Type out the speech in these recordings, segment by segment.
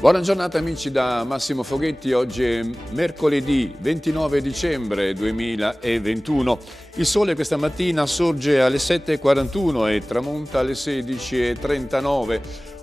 Buona giornata amici da Massimo Foghetti, oggi è mercoledì 29 dicembre 2021. Il sole questa mattina sorge alle 7.41 e tramonta alle 16.39.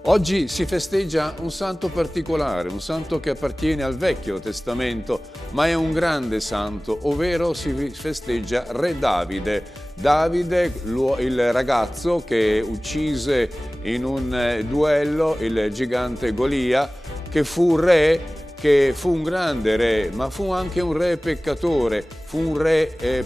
Oggi si festeggia un santo particolare, un santo che appartiene al Vecchio Testamento, ma è un grande santo, ovvero si festeggia Re Davide. Davide, il ragazzo che uccise in un eh, duello il gigante Golia, che fu re che fu un grande re, ma fu anche un re peccatore, fu un re eh,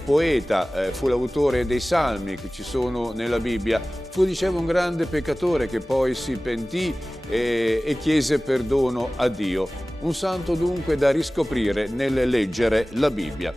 poeta, eh, fu l'autore dei salmi che ci sono nella Bibbia, fu, dicevo, un grande peccatore che poi si pentì eh, e chiese perdono a Dio. Un santo dunque da riscoprire nel leggere la Bibbia.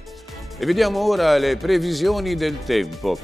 E vediamo ora le previsioni del tempo.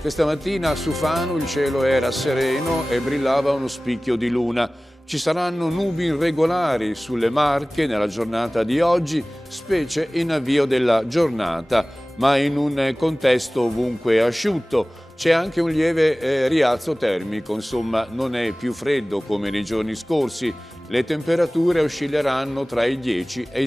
Questa mattina su Fano il cielo era sereno e brillava uno spicchio di luna. Ci saranno nubi irregolari sulle Marche nella giornata di oggi, specie in avvio della giornata, ma in un contesto ovunque asciutto. C'è anche un lieve eh, rialzo termico, insomma non è più freddo come nei giorni scorsi. Le temperature oscilleranno tra i 10 e i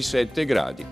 7 gradi.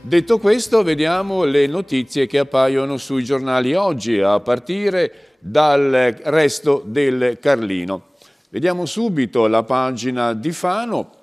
Detto questo, vediamo le notizie che appaiono sui giornali oggi, a partire dal resto del Carlino. Vediamo subito la pagina di Fano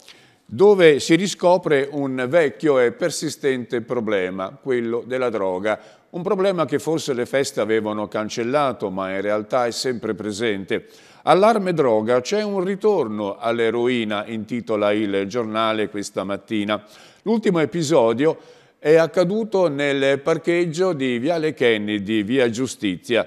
dove si riscopre un vecchio e persistente problema, quello della droga. Un problema che forse le feste avevano cancellato, ma in realtà è sempre presente. Allarme droga, c'è un ritorno all'eroina, intitola il giornale questa mattina. L'ultimo episodio è accaduto nel parcheggio di Viale Kennedy, via Giustizia.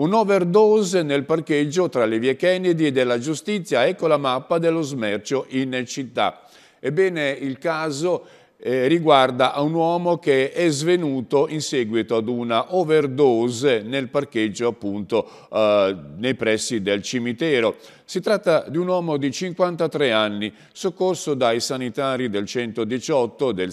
Un'overdose nel parcheggio tra le vie Kennedy e della giustizia, ecco la mappa dello smercio in città. Ebbene, il caso eh, riguarda un uomo che è svenuto in seguito ad una overdose nel parcheggio appunto eh, nei pressi del cimitero. Si tratta di un uomo di 53 anni, soccorso dai sanitari del 118 del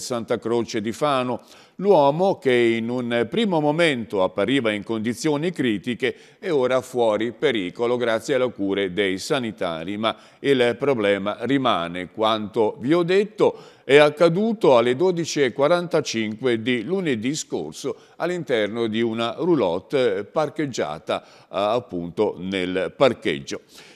Santa Croce di Fano, L'uomo che in un primo momento appariva in condizioni critiche è ora fuori pericolo grazie alle cure dei sanitari, ma il problema rimane. Quanto vi ho detto è accaduto alle 12.45 di lunedì scorso all'interno di una roulotte parcheggiata appunto nel parcheggio.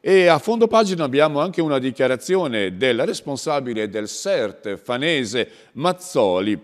E a fondo pagina abbiamo anche una dichiarazione del responsabile del CERT fanese Mazzoli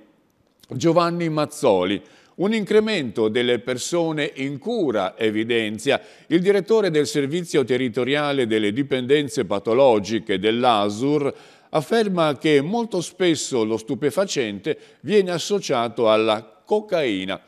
Giovanni Mazzoli. Un incremento delle persone in cura evidenzia. Il direttore del Servizio Territoriale delle Dipendenze Patologiche dell'ASUR afferma che molto spesso lo stupefacente viene associato alla cocaina.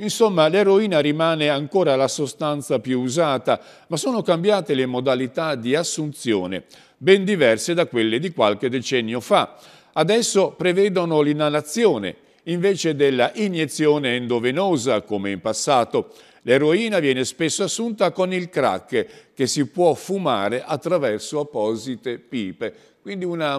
Insomma, l'eroina rimane ancora la sostanza più usata, ma sono cambiate le modalità di assunzione, ben diverse da quelle di qualche decennio fa. Adesso prevedono l'inalazione, invece della iniezione endovenosa come in passato. L'eroina viene spesso assunta con il crack che si può fumare attraverso apposite pipe, quindi una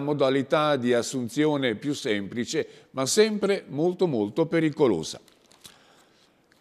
modalità di assunzione più semplice ma sempre molto molto pericolosa.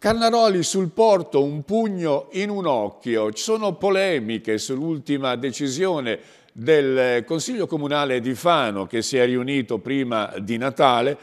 Carnaroli sul porto, un pugno in un occhio. Ci sono polemiche sull'ultima decisione del Consiglio Comunale di Fano che si è riunito prima di Natale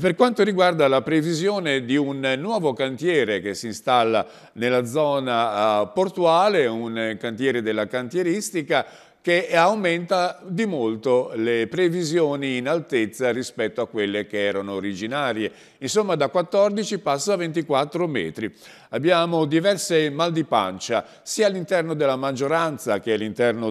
per quanto riguarda la previsione di un nuovo cantiere che si installa nella zona uh, portuale, un cantiere della cantieristica che aumenta di molto le previsioni in altezza rispetto a quelle che erano originarie. Insomma, da 14 passa a 24 metri. Abbiamo diverse mal di pancia, sia all'interno della maggioranza che all'interno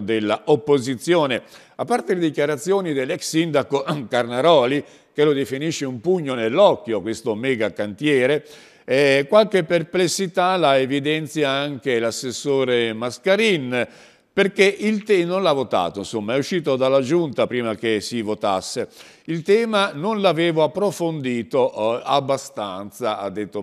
dell'opposizione. A parte le dichiarazioni dell'ex sindaco Carnaroli, che lo definisce un pugno nell'occhio, questo mega cantiere. Eh, qualche perplessità la evidenzia anche l'assessore Mascarin, perché il TE non l'ha votato, insomma è uscito dalla giunta prima che si votasse. Il tema non l'avevo approfondito eh, abbastanza, ha detto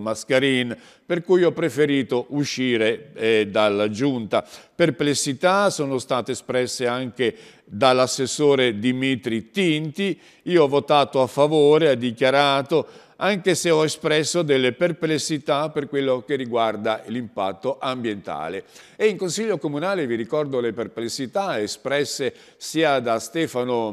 Mascarin, per cui ho preferito uscire eh, dalla giunta. Perplessità sono state espresse anche dall'assessore Dimitri Tinti, io ho votato a favore, ha dichiarato, anche se ho espresso delle perplessità per quello che riguarda l'impatto ambientale. E in Consiglio Comunale vi ricordo le perplessità espresse sia da Stefano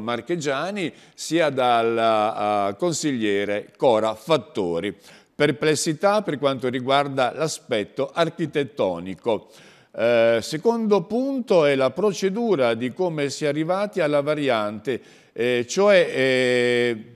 Marcheggiani sia dal uh, consigliere Cora Fattori. Perplessità per quanto riguarda l'aspetto architettonico. Eh, secondo punto è la procedura di come si è arrivati alla variante, eh, cioè eh,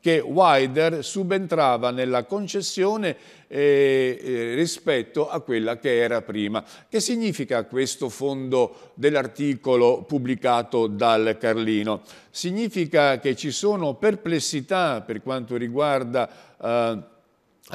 che Wider subentrava nella concessione eh, eh, rispetto a quella che era prima. Che significa questo fondo dell'articolo pubblicato dal Carlino? Significa che ci sono perplessità per quanto riguarda eh,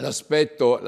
l'aspetto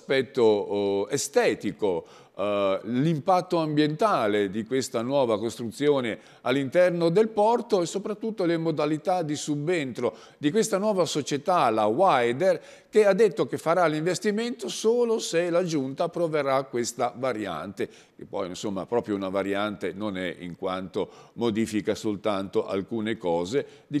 oh, estetico Uh, l'impatto ambientale di questa nuova costruzione all'interno del porto e soprattutto le modalità di subentro di questa nuova società, la Wider, che ha detto che farà l'investimento solo se la Giunta approverà questa variante, che poi insomma proprio una variante non è in quanto modifica soltanto alcune cose di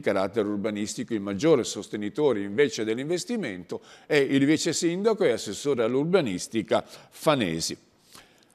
carattere urbanistico. Il maggiore sostenitore invece dell'investimento è il vice sindaco e assessore all'urbanistica Fanesi.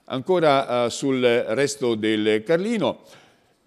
Ancora uh, sul resto del Carlino,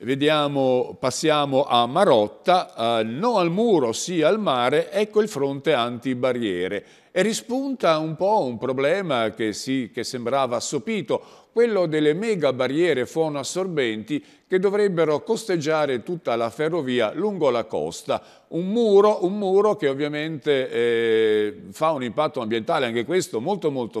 vediamo, passiamo a Marotta, uh, no al muro, sì al mare, ecco il fronte antibarriere. E rispunta un po' un problema che, sì, che sembrava assopito, quello delle mega barriere fonoassorbenti che dovrebbero costeggiare tutta la ferrovia lungo la costa. Un muro, un muro che ovviamente eh, fa un impatto ambientale, anche questo molto molto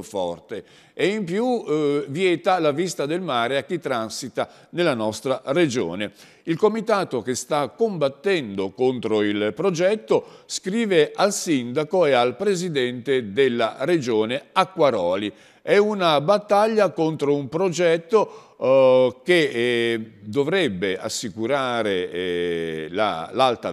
forte, e in più eh, vieta la vista del mare a chi transita nella nostra regione. Il comitato che sta combattendo contro il progetto scrive al sindaco e al presidente della regione Acquaroli è una battaglia contro un progetto eh, che eh, dovrebbe assicurare eh, l'alta la,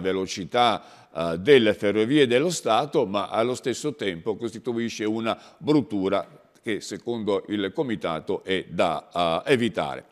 velocità eh, delle ferrovie dello Stato, ma allo stesso tempo costituisce una bruttura che secondo il Comitato è da uh, evitare.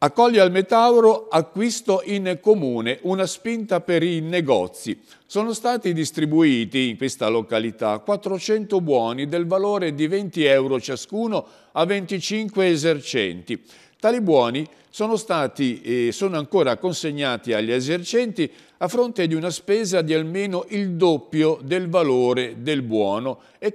Accoglie al Metauro acquisto in comune, una spinta per i negozi. Sono stati distribuiti in questa località 400 buoni del valore di 20 euro ciascuno a 25 esercenti. Tali buoni sono stati e sono ancora consegnati agli esercenti a fronte di una spesa di almeno il doppio del valore del buono e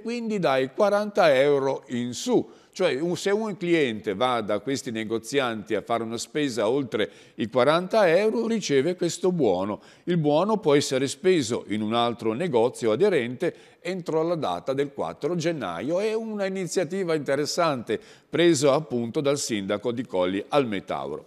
quindi dai 40 euro in su. Cioè se un cliente va da questi negozianti a fare una spesa oltre i 40 euro riceve questo buono. Il buono può essere speso in un altro negozio aderente entro la data del 4 gennaio. È un'iniziativa interessante presa appunto dal sindaco di Colli al Metauro.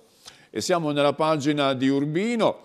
E siamo nella pagina di Urbino.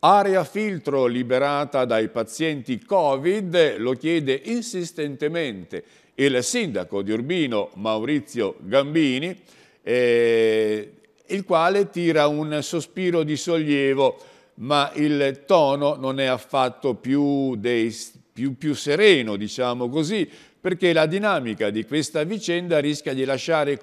Area filtro liberata dai pazienti Covid, lo chiede insistentemente il sindaco di Urbino Maurizio Gambini, eh, il quale tira un sospiro di sollievo, ma il tono non è affatto più, dei, più, più sereno, diciamo così, perché la dinamica di questa vicenda rischia di lasciare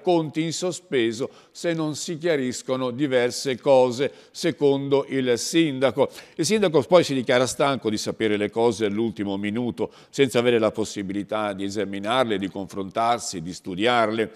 conti in sospeso se non si chiariscono diverse cose, secondo il sindaco. Il sindaco poi si dichiara stanco di sapere le cose all'ultimo minuto, senza avere la possibilità di esaminarle, di confrontarsi, di studiarle.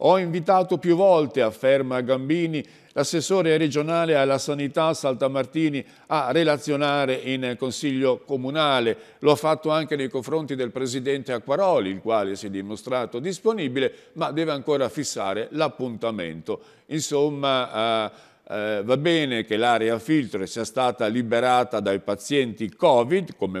Ho invitato più volte, afferma Gambini, l'assessore regionale alla sanità Saltamartini a relazionare in Consiglio Comunale. Lo ha fatto anche nei confronti del Presidente Acquaroli, il quale si è dimostrato disponibile, ma deve ancora fissare l'appuntamento. Insomma, eh, eh, va bene che l'area filtro sia stata liberata dai pazienti Covid, come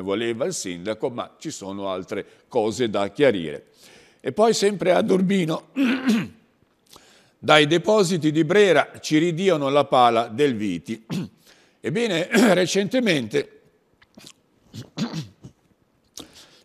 voleva il sindaco, ma ci sono altre cose da chiarire. E poi sempre ad Urbino, dai depositi di Brera ci ridiano la pala del Viti. Ebbene, recentemente,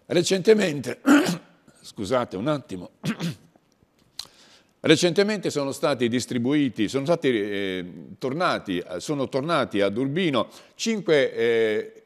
recentemente, scusate un attimo, recentemente sono stati distribuiti, sono, stati, eh, tornati, sono tornati ad Urbino cinque eh,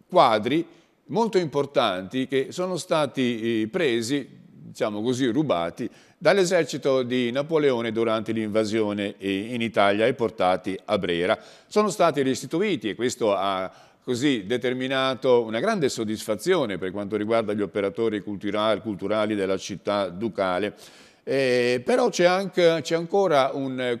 quadri molto importanti che sono stati eh, presi diciamo così, rubati dall'esercito di Napoleone durante l'invasione in Italia e portati a Brera. Sono stati restituiti e questo ha così determinato una grande soddisfazione per quanto riguarda gli operatori culturali, della città ducale. Eh, però c'è ancora un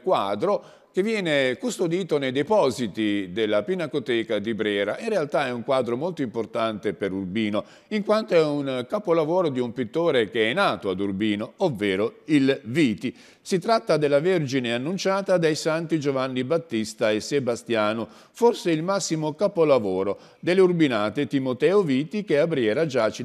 quadro che viene custodito nei depositi della Pinacoteca di Brera. In realtà è un quadro molto importante per Urbino, in quanto è un capolavoro di un pittore che è nato ad Urbino, ovvero il Viti. Si tratta della Vergine annunciata dai santi Giovanni Battista e Sebastiano, forse il massimo capolavoro delle urbinate Timoteo Viti che a Briera giace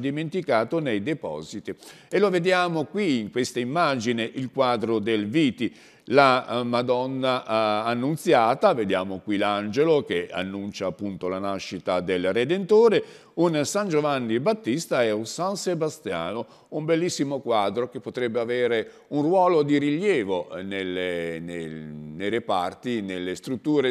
dimenticato nei depositi. E lo vediamo qui in questa immagine, il quadro del Viti la eh, Madonna eh, Annunziata, vediamo qui l'angelo che annuncia appunto la nascita del Redentore, un San Giovanni Battista e un San Sebastiano, un bellissimo quadro che potrebbe avere un ruolo di rilievo nelle, nel, nei reparti, nelle strutture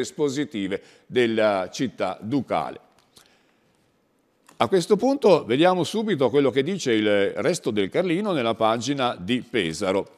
espositive della città ducale. A questo punto vediamo subito quello che dice il resto del Carlino nella pagina di Pesaro.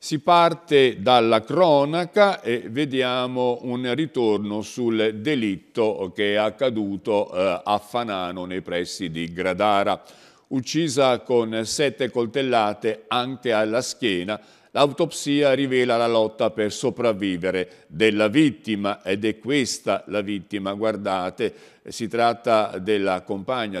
Si parte dalla cronaca e vediamo un ritorno sul delitto che è accaduto eh, a Fanano nei pressi di Gradara. Uccisa con sette coltellate anche alla schiena, L'autopsia rivela la lotta per sopravvivere della vittima ed è questa la vittima, guardate, si tratta della compagna,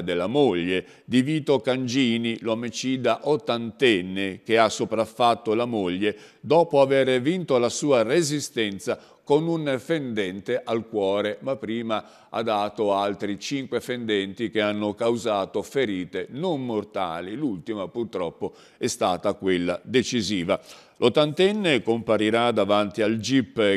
della moglie di Vito Cangini, l'omicida ottantenne che ha sopraffatto la moglie dopo aver vinto la sua resistenza con un fendente al cuore, ma prima ha dato altri cinque fendenti che hanno causato ferite non mortali. L'ultima purtroppo è stata quella decisiva. L'ottantenne comparirà davanti al GIP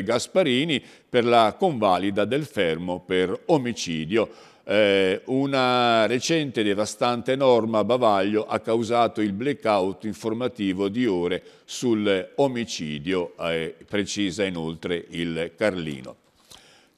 Gasparini per la convalida del fermo per omicidio. Eh, una recente devastante norma a Bavaglio ha causato il blackout informativo di ore sul omicidio, eh, precisa inoltre il Carlino.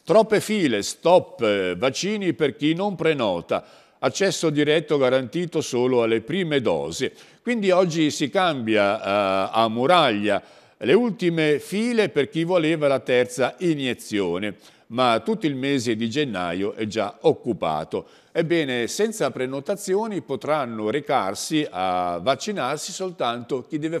Troppe file, stop, vaccini per chi non prenota, accesso diretto garantito solo alle prime dosi. Quindi oggi si cambia uh, a Muraglia le ultime file per chi voleva la terza iniezione ma tutto il mese di gennaio è già occupato. Ebbene, senza prenotazioni potranno recarsi a vaccinarsi soltanto chi deve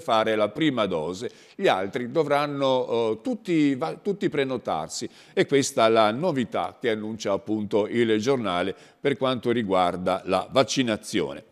fare la prima dose. Gli altri dovranno eh, tutti, va, tutti prenotarsi e questa è la novità che annuncia appunto il giornale per quanto riguarda la vaccinazione.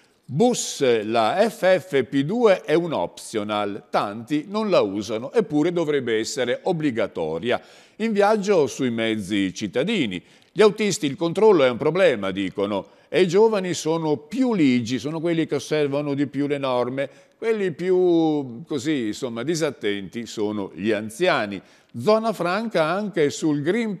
Bus, la FFP2 è un optional, tanti non la usano, eppure dovrebbe essere obbligatoria. In viaggio sui mezzi cittadini. Gli autisti il controllo è un problema, dicono, e i giovani sono più ligi, sono quelli che osservano di più le norme, quelli più così, insomma, disattenti sono gli anziani. Zona franca anche sul Green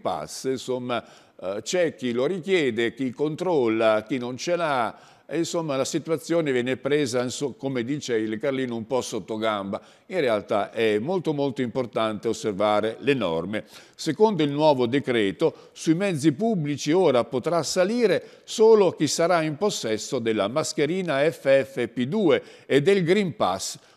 Pass, insomma, eh, c'è chi lo richiede, chi controlla, chi non ce l'ha, e insomma la situazione viene presa, come dice il Carlino, un po' sotto gamba. In realtà è molto molto importante osservare le norme. Secondo il nuovo decreto, sui mezzi pubblici ora potrà salire solo chi sarà in possesso della mascherina FFP2 e del Green Pass.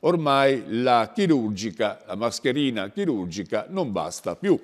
Ormai la chirurgica, la mascherina chirurgica non basta più.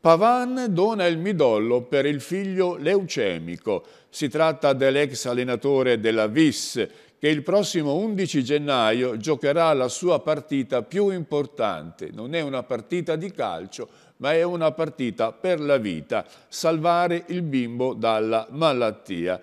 Pavan dona il midollo per il figlio leucemico. Si tratta dell'ex allenatore della VIS che il prossimo 11 gennaio giocherà la sua partita più importante. Non è una partita di calcio, ma è una partita per la vita, salvare il bimbo dalla malattia.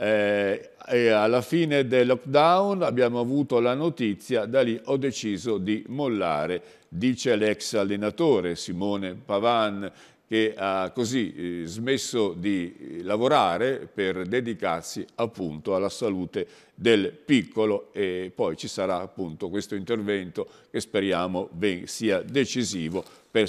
Eh, e alla fine del lockdown abbiamo avuto la notizia, da lì ho deciso di mollare, dice l'ex allenatore Simone Pavan, che ha così eh, smesso di lavorare per dedicarsi appunto alla salute del piccolo e poi ci sarà appunto questo intervento che speriamo sia decisivo per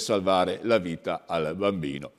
salvare la vita al bambino.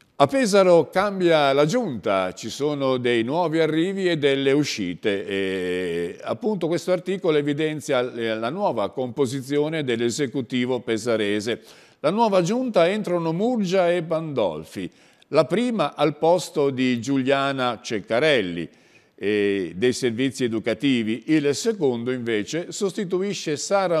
A Pesaro cambia la giunta, ci sono dei nuovi arrivi e delle uscite e appunto questo articolo evidenzia la nuova composizione dell'esecutivo pesarese. La nuova giunta entrano Murgia e Pandolfi, la prima al posto di Giuliana Ceccarelli e dei servizi educativi, il secondo invece sostituisce Sara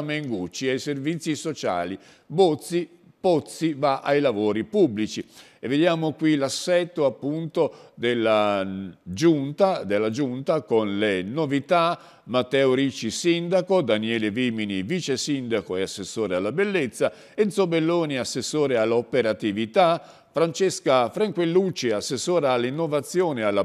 Mengucci ai servizi sociali, Bozzi Pozzi va ai lavori pubblici. E vediamo qui l'assetto appunto della giunta, della giunta con le novità, Matteo Ricci sindaco, Daniele Vimini vice sindaco e assessore alla bellezza, Enzo Belloni assessore all'operatività, Francesca Franquellucci, assessora all'innovazione e alla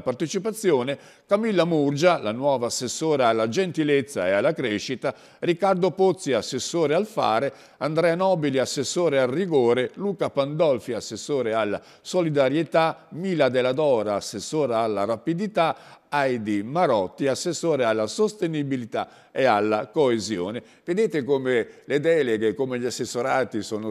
partecipazione, Camilla Murgia, la nuova assessora alla gentilezza e alla crescita, Riccardo Pozzi, assessore al fare, Andrea Nobili, assessore al rigore, Luca Pandolfi, assessore alla solidarietà, Mila Della Dora, assessora alla rapidità, Heidi Marotti, assessore alla sostenibilità e alla coesione. Vedete come le deleghe, come gli assessorati sono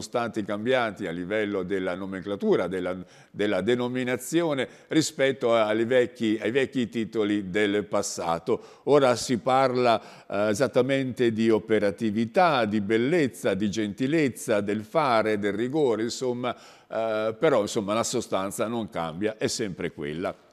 stati cambiati a livello della nomenclatura, della, della denominazione rispetto vecchi, ai vecchi titoli del passato. Ora si parla eh, esattamente di operatività, di bellezza, di gentilezza, del fare, del rigore, insomma, eh, però insomma, la sostanza non cambia, è sempre quella.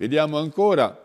Vediamo ancora,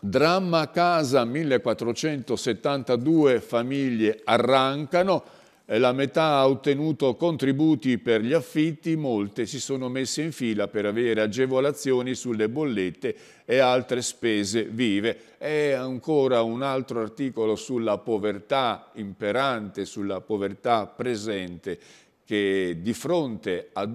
dramma casa, 1472 famiglie arrancano, la metà ha ottenuto contributi per gli affitti, molte si sono messe in fila per avere agevolazioni sulle bollette e altre spese vive. E ancora un altro articolo sulla povertà imperante, sulla povertà presente, che di fronte ad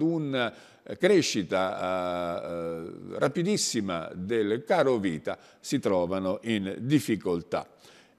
un crescita eh, rapidissima del caro vita si trovano in difficoltà.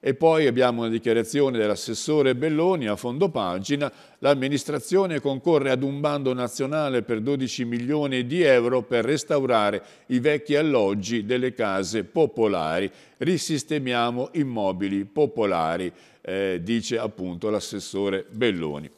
E poi abbiamo una dichiarazione dell'assessore Belloni a fondo pagina. L'amministrazione concorre ad un bando nazionale per 12 milioni di euro per restaurare i vecchi alloggi delle case popolari. Risistemiamo immobili popolari, eh, dice appunto l'assessore Belloni.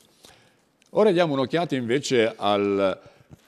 Ora diamo un'occhiata invece al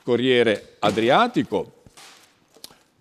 Corriere Adriatico,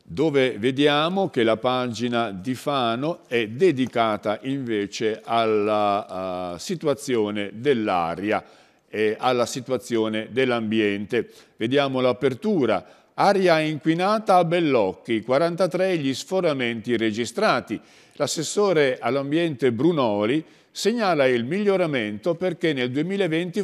dove vediamo che la pagina di Fano è dedicata invece alla uh, situazione dell'aria e alla situazione dell'ambiente. Vediamo l'apertura. Aria inquinata a Bellocchi, 43 gli sforamenti registrati. L'assessore all'ambiente Brunoli segnala il miglioramento perché nel 2020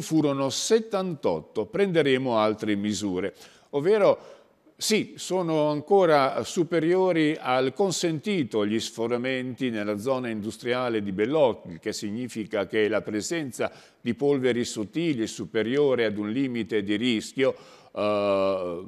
furono 78, prenderemo altre misure, ovvero sì, sono ancora superiori al consentito gli sforamenti nella zona industriale di Bellocchi, che significa che la presenza di polveri sottili è superiore ad un limite di rischio, eh,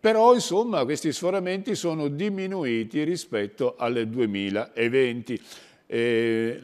però insomma questi sforamenti sono diminuiti rispetto al 2020. Eh,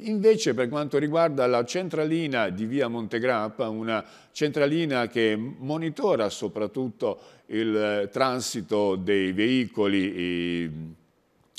invece per quanto riguarda la centralina di via Montegrappa, una centralina che monitora soprattutto il transito dei veicoli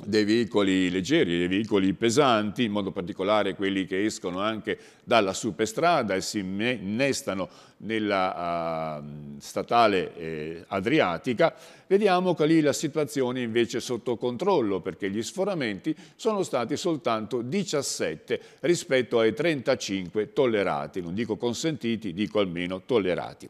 dei veicoli leggeri, dei veicoli pesanti, in modo particolare quelli che escono anche dalla superstrada e si innestano nella uh, statale eh, adriatica, vediamo che lì la situazione è invece sotto controllo perché gli sforamenti sono stati soltanto 17 rispetto ai 35 tollerati, non dico consentiti, dico almeno tollerati.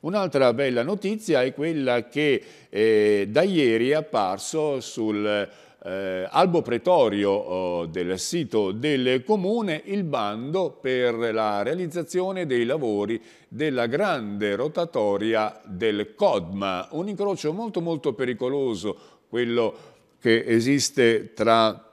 Un'altra bella notizia è quella che eh, da ieri è apparso sul eh, albo pretorio oh, del sito del comune il bando per la realizzazione dei lavori della grande rotatoria del Codma, un incrocio molto molto pericoloso, quello che esiste tra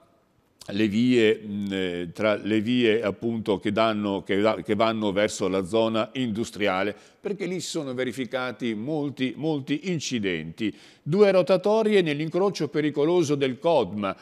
le vie, eh, tra le vie appunto che, danno, che, che, vanno verso la zona industriale, perché lì si sono verificati molti, molti incidenti. Due rotatorie nell'incrocio pericoloso del Codma,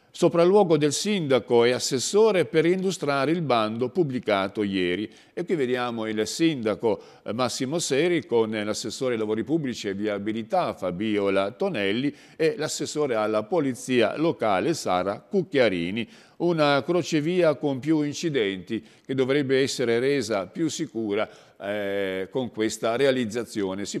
sopralluogo del sindaco e assessore per illustrare il bando pubblicato ieri. E qui vediamo il sindaco eh, Massimo Seri con l'assessore ai lavori pubblici e viabilità Fabiola Tonelli e l'assessore alla polizia locale Sara Cucchiarini. Una crocevia con più incidenti che dovrebbe essere resa più sicura eh, con questa realizzazione. Si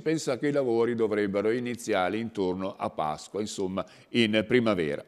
pensa che i lavori dovrebbero iniziare intorno a Pasqua, insomma in primavera.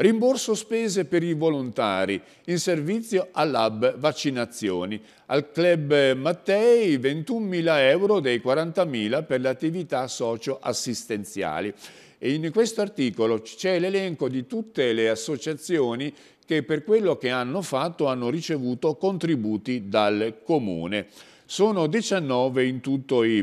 Rimborso spese per i volontari in servizio all'hub vaccinazioni. Al club Mattei 21.000 euro dei 40.000 per le attività socio-assistenziali. E in questo articolo c'è l'elenco di tutte le associazioni che per quello che hanno fatto hanno ricevuto contributi dal Comune. Sono 19 in tutto i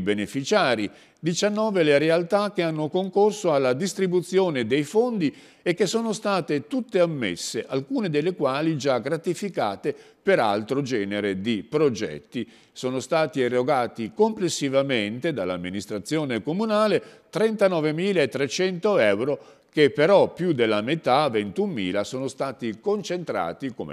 beneficiari, 19 le realtà che hanno concorso alla distribuzione dei fondi e che sono state tutte ammesse, alcune delle quali già gratificate per altro genere di progetti. Sono stati erogati complessivamente dall'amministrazione comunale 39.300 euro che però più della metà, 21.000, sono stati concentrati, come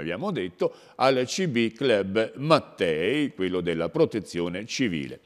abbiamo detto, al CB Club Mattei, quello della protezione civile.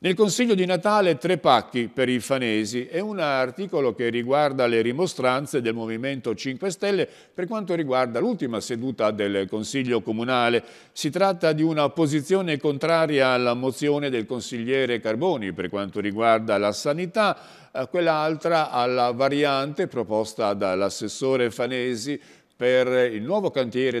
Nel Consiglio di Natale tre pacchi per i fanesi è un articolo che riguarda le rimostranze del Movimento 5 Stelle per quanto riguarda l'ultima seduta del Consiglio Comunale. Si tratta di una posizione contraria alla mozione del consigliere Carboni per quanto riguarda la sanità, eh, quell'altra alla variante proposta dall'assessore Fanesi per il nuovo cantiere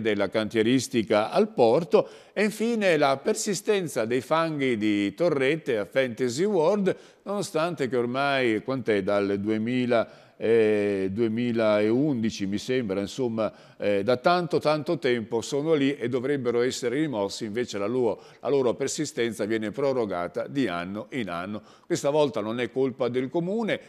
della cantieristica al porto e infine la persistenza dei fanghi di torrette a Fantasy World nonostante che ormai, quant'è, dal 2000 eh, 2011 mi sembra, insomma eh, da tanto tanto tempo sono lì e dovrebbero essere rimossi, invece la loro, la loro persistenza viene prorogata di anno in anno. Questa volta non è colpa del comune,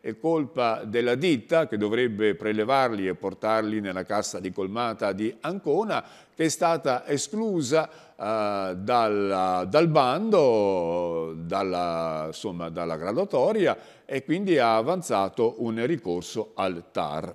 è colpa della ditta che dovrebbe prelevarli e portarli nella cassa di colmata di Ancona che è stata esclusa dal, dal, bando, dalla, insomma, dalla graduatoria e quindi ha avanzato un ricorso al TAR.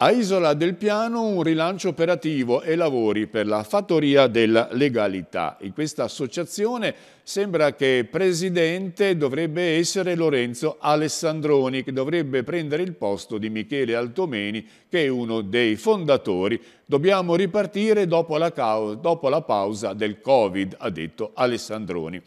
A Isola del Piano un rilancio operativo e lavori per la fattoria della legalità. In questa associazione sembra che presidente dovrebbe essere Lorenzo Alessandroni, che dovrebbe prendere il posto di Michele Altomeni, che è uno dei fondatori. Dobbiamo ripartire dopo la, dopo la pausa del Covid, ha detto Alessandroni.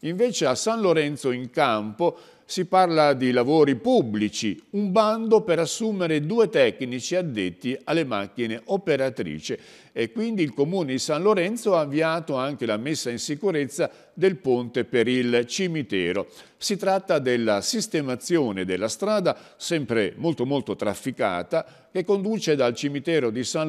Invece a San Lorenzo in campo si parla di lavori pubblici, un bando per assumere due tecnici addetti alle macchine operatrici. E quindi il Comune di San Lorenzo ha avviato anche la messa in sicurezza del ponte per il cimitero. Si tratta della sistemazione della strada, sempre molto molto trafficata, che conduce dal cimitero di San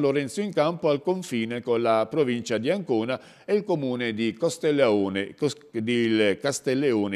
Lorenzo in Campo al confine con la provincia di Ancona e il comune di Castelleone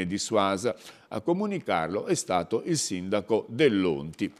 di Suasa. A comunicarlo è stato il sindaco Dell'Onti.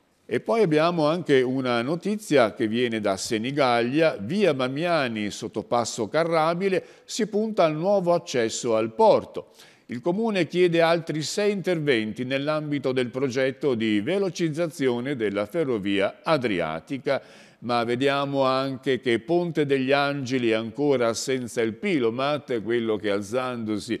E poi abbiamo anche una notizia che viene da Senigallia, via Mamiani sottopasso Carrabile, si punta al nuovo accesso al porto. Il Comune chiede altri sei interventi nell'ambito del progetto di velocizzazione della ferrovia adriatica ma vediamo anche che Ponte degli Angeli è ancora senza il pilomat, quello che alzandosi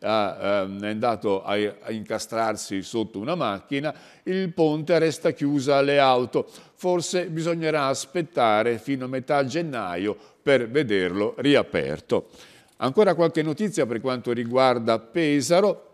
ehm, è andato a incastrarsi sotto una macchina, il ponte resta chiuso alle auto. Forse bisognerà aspettare fino a metà gennaio per vederlo riaperto. Ancora qualche notizia per quanto riguarda Pesaro.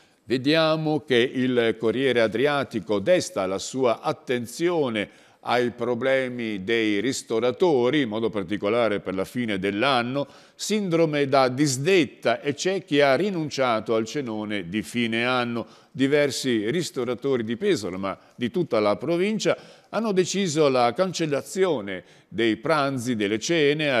Vediamo che il Corriere Adriatico desta la sua attenzione ai problemi dei ristoratori, in modo particolare per la fine dell'anno, sindrome da disdetta e c'è chi ha rinunciato al cenone di fine anno. Diversi ristoratori di Pesaro, ma di tutta la provincia, hanno deciso la cancellazione dei pranzi, delle cene a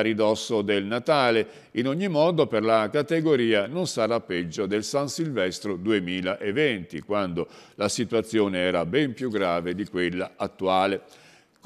ridosso del Natale. In ogni modo per la categoria non sarà peggio del San Silvestro 2020, quando la situazione era ben più grave di quella attuale.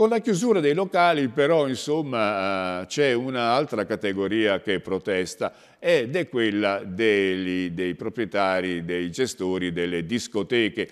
Con la chiusura dei locali però insomma eh, c'è un'altra categoria che protesta ed è quella dei, dei proprietari, dei gestori delle discoteche.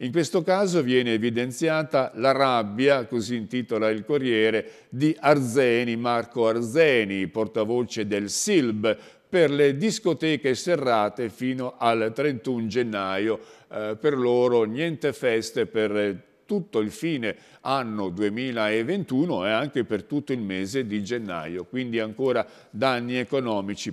In questo caso viene evidenziata la rabbia, così intitola il Corriere, di Arzeni, Marco Arzeni, portavoce del SILB, per le discoteche serrate fino al 31 gennaio. Eh, per loro niente feste per tutto il fine anno 2021 e anche per tutto il mese di gennaio, quindi ancora danni economici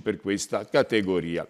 per questa categoria.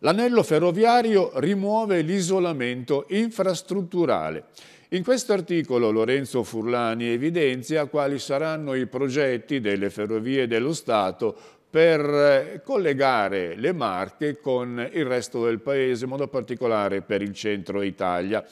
L'anello ferroviario rimuove l'isolamento infrastrutturale. In questo articolo Lorenzo Furlani evidenzia quali saranno i progetti delle ferrovie dello Stato per collegare le Marche con il resto del paese, in modo particolare per il centro Italia.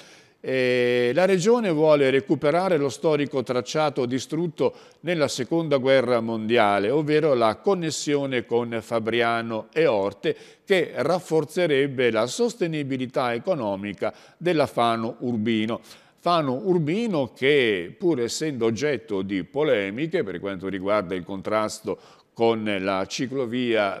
E la Regione vuole recuperare lo storico tracciato distrutto nella Seconda Guerra Mondiale, ovvero la connessione con Fabriano e Orte, che rafforzerebbe la sostenibilità economica della Fano Urbino. Fano Urbino che, pur essendo oggetto di polemiche per quanto riguarda il contrasto con la ciclovia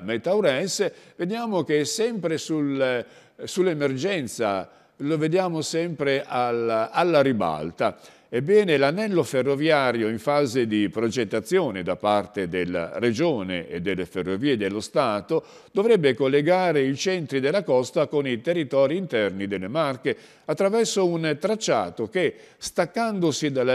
metaurense, vediamo che sempre sul, sull'emergenza lo vediamo sempre al, alla ribalta. Ebbene, l'anello ferroviario in fase di progettazione da parte della Regione e delle Ferrovie dello Stato dovrebbe collegare i centri della costa con i territori interni delle Marche attraverso un tracciato che, staccandosi dalla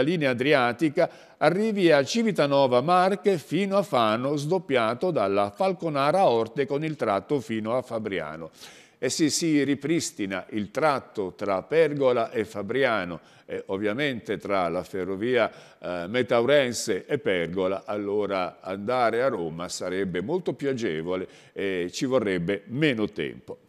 linea adriatica, arrivi a Civitanova Marche fino a Fano, sdoppiato dalla Falconara Orte con il tratto fino a Fabriano e se si ripristina il tratto tra Pergola e Fabriano e ovviamente tra la ferrovia eh, Metaurense e Pergola, allora andare a Roma sarebbe molto più agevole e ci vorrebbe meno tempo.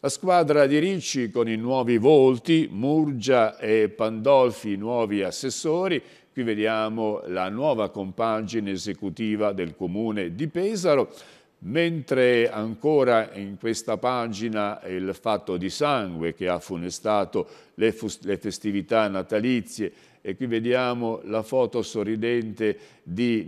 La squadra di Ricci con i nuovi volti, Murgia e Pandolfi, nuovi assessori, qui vediamo la nuova compagine esecutiva del comune di Pesaro, Mentre ancora in questa pagina il fatto di sangue che ha funestato le, le festività natalizie e qui vediamo la foto sorridente di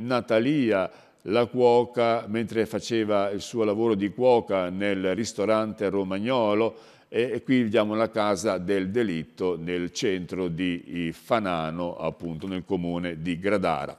Natalia, la cuoca, mentre faceva il suo lavoro di cuoca nel ristorante romagnolo e qui vediamo la casa del delitto nel centro di Fanano, appunto nel comune di Gradara.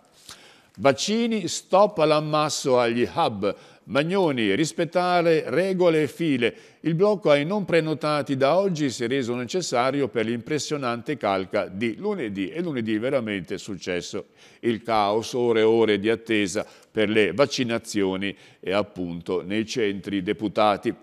Vaccini, stop all'ammasso agli hub Magnoni, rispettare regole e file. Il blocco ai non prenotati da oggi si è reso necessario per l'impressionante calca di lunedì e lunedì veramente è successo il caos, ore e ore di attesa per le vaccinazioni e appunto nei centri deputati.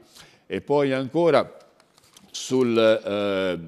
E poi ancora sul eh,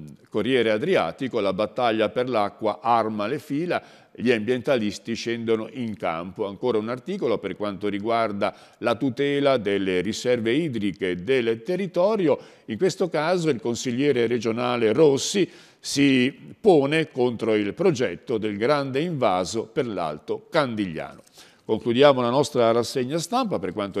Corriere Adriatico la battaglia per l'acqua arma le fila, gli ambientalisti scendono in campo. Ancora un articolo per quanto riguarda la tutela delle riserve idriche del territorio. In questo caso il consigliere regionale Rossi si pone contro il progetto del grande invaso per l'Alto Candigliano. Concludiamo la nostra rassegna stampa per quanto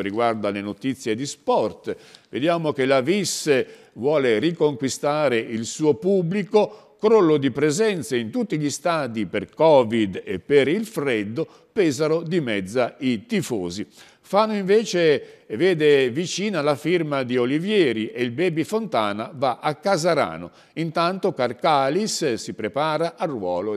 riguarda le notizie di sport. Vediamo che la Vis vuole riconquistare il suo pubblico crollo di presenze in tutti gli stadi per Covid e per il freddo, Pesaro dimezza i tifosi. Fano invece vede vicina la firma di Olivieri e il Baby Fontana va a Casarano. Intanto Carcalis si prepara al ruolo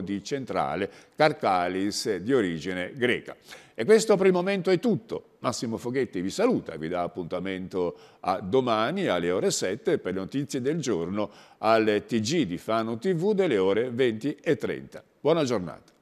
di centrale, Carcalis di origine greca. E questo per il momento è tutto. Massimo Foghetti vi saluta, vi dà appuntamento a domani alle ore 7 per le notizie del giorno al TG di Fano TV delle ore 20 e 30. Buona giornata.